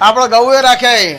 આપણો ગૌએ રાખ્યા એ.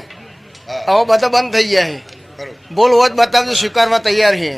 હવે બધા બંધ થઈ ગયા છે. બોલ હોત બતાવજો સ્વીકારવા તૈયાર છે.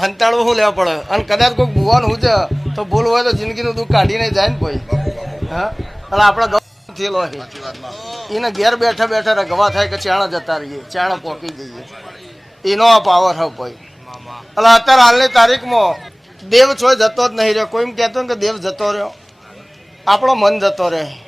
હંતાળવું શું લેવા પડે? અને કદાચ કોઈ ભુવાનું હું છે તો ભૂલ હોય તો જિંદગીનું દુઃખ કાઢીને જાય ને કોઈ. હા? એટલે આપણે ગૌ થયેલો છે. એને ઘેર બેઠા બેઠા રગવા થાય કે ચાણા જતા રહીએ ચાણા પોકી જઈએ. એનો આ પાવર હવે ભાઈ. એટલે અત્યારે હાલની તારીખમાં દેવ છોય જતો જ નહીં રહ્યો. કોઈ એમ કહેતો ને કે દેવ જતો રહ્યો. આપણો મન જતો રહે.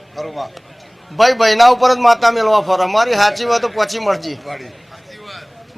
ભાઈ બહેના ઉપર જ માતા મેળવા ફરો. મારી સાચી વાત પછી મળજી.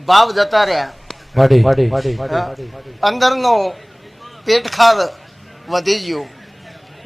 ભાવ જતા રહ્યા. અંદરનો પેટ ખાર વધી ગયો.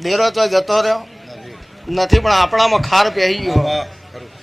દેરો તો જતો રહ્યો. નથી. પણ આપણામાં ખાર પહેરી ગયો.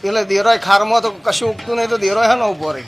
એટલે દેરોય ખારમાં તો કશું ઉગતું નહીં તો દેરોય હે ને ઊભો રહી.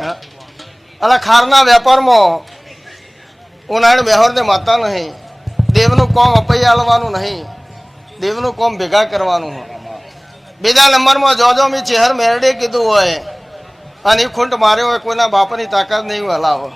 હા. એટલે ખારના વેપારમાં ઉનાળે બેહોરને માતા નહીં. દેવનું કોમ અપાઈ આલવાનું નહીં. દેવનું કોમ ભેગા કરવાનું હોય. બીજા નંબરમાં જો જો મેં ચહેર મેરડે કીધું હોય અને એ ખૂંટ માર્યો હોય કોઈના બાપની તાકાત નહીં હલાવો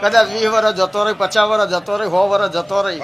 કદાચ વીસ વર્ષ જતો રહી પચાસ વર્ષ જતો રહી સો વર્ષ જતો રહી.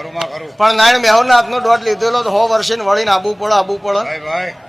પણ નારાયણ મેહોરના હાથનો દોઢ લીધેલો તો સો વર્ષે વળીને આબુ પડે આબુ પડે.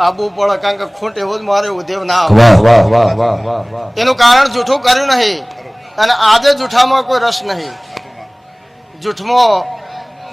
આબુ પડે કારણ કે ખૂંટ એવો જ મારે ઉદેવ ના આવે. વાહ વાહ વાહ વાહ વાહ વાહ એનું કારણ જૂઠું કર્યું નહીં. અને આજે જૂઠામાં કોઈ રસ નહીં. જૂઠમાં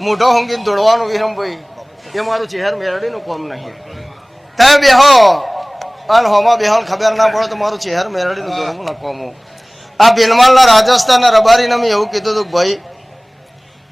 મૂઢો ઊંઘીને દોડવાનું વિરમભાઈ એ મારું ચહેર મેરડીનું કોમ નહીં. તમે બેહો. અને હોમાં બેહોલ ખબર ના પડે તો મારું ચહેર મેરડીનું ધોરણ ના કોમું આ ભીલમાલના રાજસ્થાનના રબારીને મેં એવું કીધું હતું ભાઈ,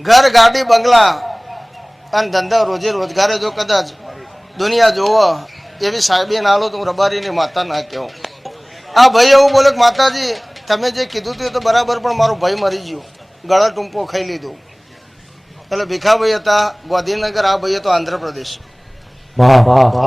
ઘર, ગાડી, બંગલા અને ધંધા રોજે રોજગારે જો કદાચ દુનિયા જોવો, એવી સાહેબી ના તો હું રબારીની માતા ના કહું આ ભાઈ એવું બોલે માતાજી, તમે જે કીધું હતું એ તો બરાબર, પણ મારો ભાઈ મરી ગયો. ગળા ટૂંપો ખાઈ લીધો. એટલે ભીખાભાઈ હતા ગોધીનગર આ ભાઈ હતો આંધ્રપ્રદેશ.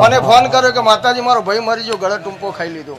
મને ફોન કર્યો કે માતાજી મારો ભાઈ મરી ગયો ગળે ટૂંપો ખાઈ લીધો.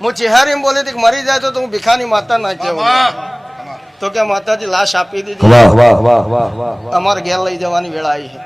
હું ચિહારી એમ બોલી હતી મરી જાય તો તો હું ભીખાની માતા ના કહેવું આમાં આમાં તો કે માતાજી લાશ આપી દીધી. અમારે ઘેર લઈ જવાની વેળા આવી છે.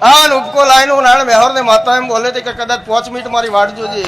હા ઉપકો લાઈન હું નાણે મેહોર ને માતા એમ બોલે હતી કે કદાચ પાંચ મિનિટ મારી વાટ જોજે.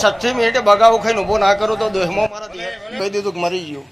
છઠ્ઠી મિનિટે બગાવું ખાઈને ઊભો ના કરું તો દોહમાં મારા કહી દીધું કે મરી ગયું.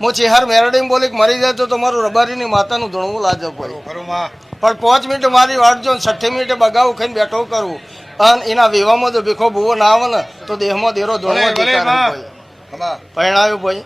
હું ચેહર મેરડી એમ બોલી મરી જાય તો તમારું રબારીની માતાનું ધણવું લાજબ હોય પણ પાંચ મિનિટ મારી વાટ જો છઠ્ઠી મિનિટે બગાવું ખાઈને બેઠો કરું. અને એના વિવામાં જો ભીખો ભૂવો ના આવે ને તો દેહમાં દેરો ધોળવો પરણાવ્યું ભાઈ.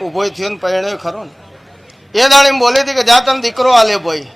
ઊભો થયો ને પરણાયો ખરો ને. એ દાડે એમ બોલી હતી કે જા તને દીકરો આલે ભાઈ.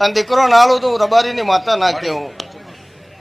અને દીકરો ના આલું તો હું રબારીની માતા ના કહેવું.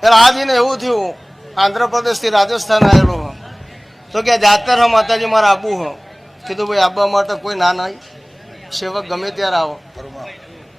એટલે આજીને એવું થયું આંધ્રપ્રદેશથી રાજસ્થાન આવેલો તો કે જાતર હ માતાજી મારે આબુ હ. કીધું, ભાઈ આબવા માટે કોઈ ના નહીં સેવક ગમે ત્યારે આવો.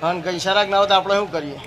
અને ગઈશારાક ના હોય તો આપણે શું કરીએ?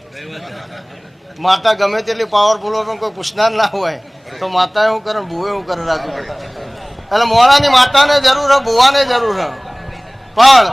માતા ગમે તેટલી પાવરફુલ હોય, પણ કોઈ પૂછનાર ના હોય, તો માતા શું કરે? ભૂવે શું કરે રાજુ એટલે મોડાની માતાને જરૂર હે, ભૂવાને જરૂર હે. પણ,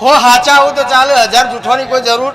હો હાચા આવું તો ચાલે, હજાર જૂઠવાની કોઈ જરૂર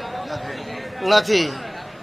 નથી.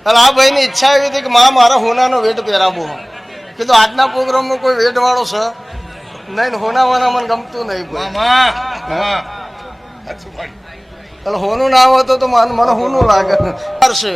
એટલે આ ભાઈની ઈચ્છા એવી હતી કે, મા, મારા હોનાનો વેટ પહેરાવો. કીધું, આજના પ્રોગ્રામમાં કોઈ વેટવાળો છે? નહીં હોનાવાના મને ગમતું નહીં એટલે હોનું ના હોય તો મને મને હોનું લાગે. છે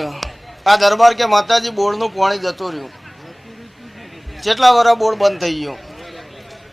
આ દરબાર કે માતાજી બોર્ડનું પાણી જતું રહ્યું. કેટલા વરા બોર્ડ બંધ થઈ ગયો.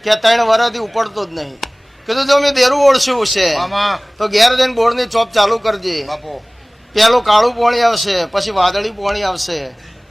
કે ત્રણ વરાથી ઉપડતો જ નહીં. કીધું જો મેં દેરું ઓળશું છે તો ઘેર જઈને બોર્ડની ચોપ ચાલુ કરજે. બાપુ. પેલું કાળું પોણી આવશે પછી વાદળી પોણી આવશે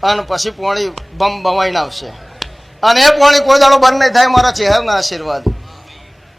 અને પછી પોણી બમ બમાઈને આવશે. અને એ પોણી કોઈ દાડો બંધ નહીં થાય, મારા ચહેરના આશીર્વાદ.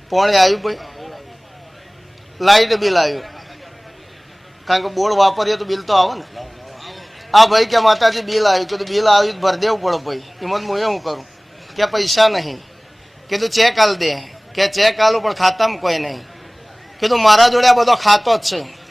પોણી આવ્યું ભાઈ. લાઈટ બિલ આવ્યું. કારણ કે બોર્ડ વાપરીએ તો બિલ તો આવે ને. આ ભાઈ કે માતાજી બિલ આવ્યું. કીધું બિલ આવ્યું ભર દેવું પડે ભાઈ. હિંમત હું એવું કરું. કે પૈસા નહીં. કીધું ચેક આલ દે. કે ચેક આલું, પણ ખાતામાં કોઈ નહીં. કીધું, મારા જોડે આ બધો ખાતો જ છે.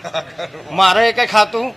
મારે એ કંઈ ખાતું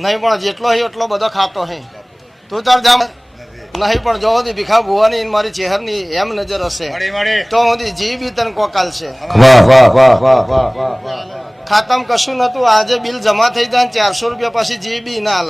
નહીં, પણ જેટલો હોય એટલો બધો ખાતો હે. તું તાર જામ નહીં પણ જો સુધી ભીખા ભુવાની ને મારી ચહેરની એમ નજર હશે તો સુધી જી બી તને કોકાલ છે. ખાતામાં કશું નતું આજે બિલ જમા થઈ જાય ચારસો રૂપિયા પછી જી બી ના હાલ.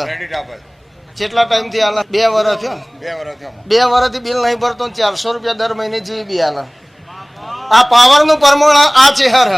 કેટલા ટાઈમથી હાલ બે વર્ષ થયો બે વર્ષ થયા. બે વર્ષથી બિલ નહીં ભરતો ને ચારસો રૂપિયા દર મહિને જી બી હાલે. આ પાવરનું પરમાણ આ ચેહર હ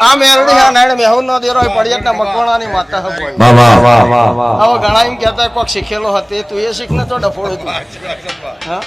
આ મેરડી હા નાયણ મેહુન નો દેરો પડિયાતના મકવાણાની માતા હ ભાઈ વાહ વાહ વાહ વાહ હવે ઘણા એમ કહેતા કોક શીખેલો હતી તું એ શીખ ને તો ડફોળ તું સાચી વાત છે બા. હા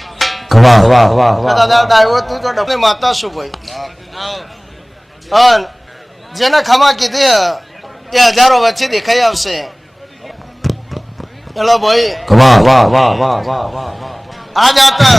વાહ વાહ વાહ વાહ દાદા ડાયો તું તો ડફોળ માતા શું ભાઈ હા. અન જેને ખમા કીધી એ હજારો વચ્ચે દેખાઈ આવશે ચલો ભાઈ વાહ વાહ વાહ વાહ વાહ વાહ વાહ આ જાતર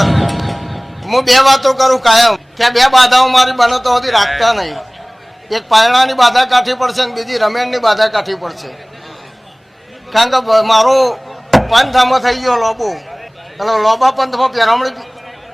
હું બે વાતો કરું કાયમ કે બે બાધાઓ મારી બને તો સુધી રાખતા નહીં. એક પાયણાની બાધા કાઠી પડશે અને બીજી રમેણની બાધા કાઠી પડશે. કારણ કે મારો પંથ આમાં થઈ ગયો લોબો. એટલે લોબા પંથમાં પહેરામણી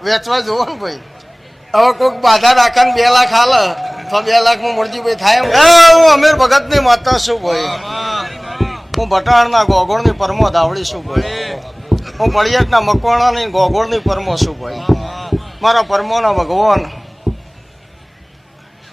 વેચવા જોવો ને ભાઈ. હવે કોઈક બાધા રાખે ને બે લાખ હાલે તો બે લાખમાં મૂળજીભાઈ થાય એમ. એ હું અમીર ભગતની માતા છું ભાઈ. હું ભટાણના ગોગોળની પરમો ધાવડી છું ભાઈ. હું પળિયાટના મકવાણાની ગોગોળની પરમો છું ભાઈ. મારા પરમોના ભગવાન.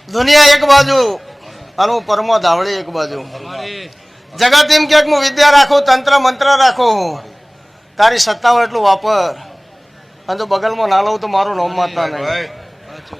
દુનિયા એક બાજુ અને હું પરમો ધાવડી એક બાજુ. જગત એમ કે હું વિદ્યા રાખું તંત્ર મંત્ર રાખું હું. તારી સત્તા હોય એટલું વાપર. અને જો બગલમાં ના લઉં તો મારું નામ માતા નહીં.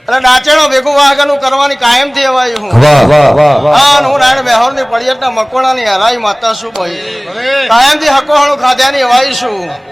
એટલે ડાચેણો ભેગું વાહગનું કરવાની કાયમથી અવાય હું. હા હું વાહ બેહોર હા પડિયતની પળિયાટના મકવાણાની હરાઈ માતા છું ભાઈ. કાયમથી હકોહણું ખાધ્યાની અવાય છું.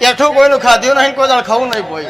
એઠું કોઈનું ખાધ્યું નહીં, કોઈ ખાવું નહીં કોઈ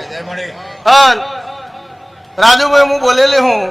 રાજુભાઈ, હું બોલેલી હું.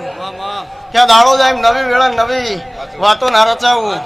કે દાડો જાય નવી વેળા નવી વાતો ના રચાવું.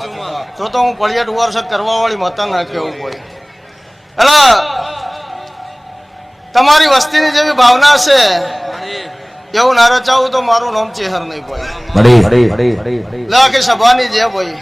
તો તો હું પળિયાટ વર્ષ કરવા વાળી મતા ના કેવું કોઈ. એટલે તમારી વસ્તીની જેવી ભાવના છે. એવું ના રચાવું તો મારું નામ ચેહર નહીં ભાઈ. લાખી સભાની જે ભાઈ.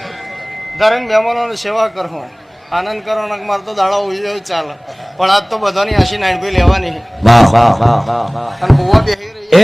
ઘરે મહેમાનોની સેવા કરો. આનંદ કરો મારે તો દાડા ઉજવ્યો ચાલે. પણ આજ તો બધાની આશી નાઈન લેવાની વાહ વાહ વાહ વાહ અને બુવા બેહી રહી એ